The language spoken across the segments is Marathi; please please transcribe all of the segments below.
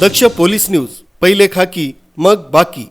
दक्ष पोलीस न्यूज पहिले खाकी मग बाकी.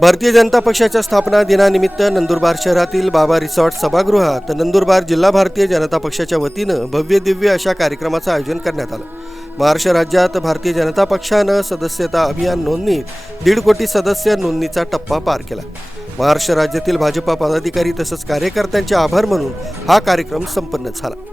भारतीय जनता पक्षाच्या स्थापना दिनानिमित्त नंदुरबार शहरातील बाबा रिसॉर्ट सभागृहात नंदुरबार जिल्हा भारतीय जनता पक्षाच्या वतीनं भव्य दिव्य अशा कार्यक्रमाचं आयोजन करण्यात आलं. महाराष्ट्र राज्यात भारतीय जनता पक्षानं सदस्यता अभियान नोंदणीत दीड कोटी सदस्य नोंदणीचा टप्पा पार केला. महाराष्ट्र राज्यातील भाजपा पदाधिकारी तसंच कार्यकर्त्यांचे आभार म्हणून हा कार्यक्रम संपन्न झाला.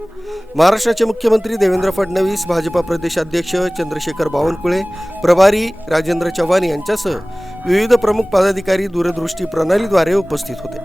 महाराष्ट्राचे मुख्यमंत्री देवेंद्र फडणवीस भाजपा प्रदेशाध्यक्ष चंद्रशेखर बावनकुळे प्रभारी राजेंद्र चव्हाण यांच्यासह विविध प्रमुख पदाधिकारी दूरदृष्टी प्रणालीद्वारे उपस्थित होते.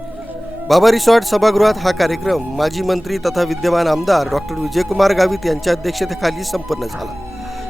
बाबा रिसॉर्ट सभागृहात हा कार्यक्रम माजी मंत्री तथा विद्यमान आमदार डॉक्टर विजयकुमार गावित यांच्या अध्यक्षतेखाली संपन्न झाला.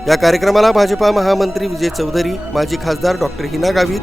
या कार्यक्रमाला भाजपा महामंत्री विजय चौधरी माजी खासदार डॉक्टर हिना गावित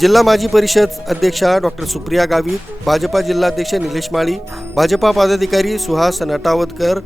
जिल्हा माजी परिषद अध्यक्षा डॉक्टर सुप्रिया गावित भाजपा जिल्हाध्यक्ष निलेश माळी भाजपा पदाधिकारी सुहास नटावतकर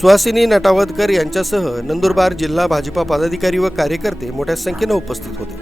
सुहासिनी नटावतकर यांच्यासह नंदुरबार जिल्हा भाजपा पदाधिकारी व कार्यकर्ते मोठ्या संख्येनं उपस्थित होते.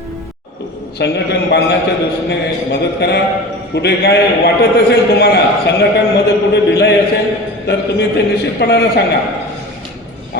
संघटन बांधण्याच्या दृष्टीने मदत करा. कुठे काय वाटत असेल तुम्हाला संघटनमध्ये कुठे ढिलाई असेल तर तुम्ही ते निश्चितपणानं सांगा.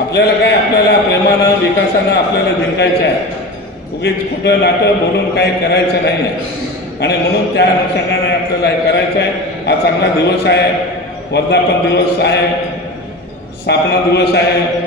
आपल्याला काय आपल्याला प्रेमानं विकासानं आपल्याला जिंकायचं आहे? उगीच कुठं नाटं बोलून काही करायचं नाही आहे आणि म्हणून त्या अनुषंगाने आपल्याला हे करायचं आहे हा चांगला दिवस आहे. वर्धापन दिवस आहे. स्थापना दिवस आहे.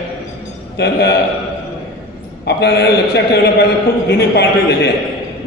तर आपल्याला लक्षात ठेवलं पाहिजे खूप जुनी पार्टी झाली आहे.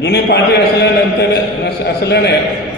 जुनी पार्टी असल्यानंतर असल्याने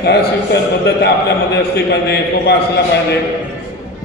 नरशिस्त पद्धत आपल्यामध्ये असली पाहिजे एकोबा असला पाहिजे.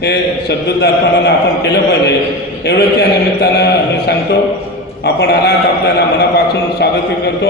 हे शब्ददारपणानं आपण केलं पाहिजे. एवढंच या निमित्तानं मी सांगतो. आपण आलात आपल्याला मनापासून स्वागत करतो.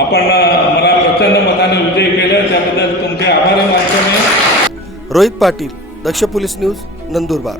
आपण मला प्रचंड मताने विजय केलं. त्याबद्दल तुमचे आभारी मानतो मी. Rohit Patil Daksh police news Nandurbar.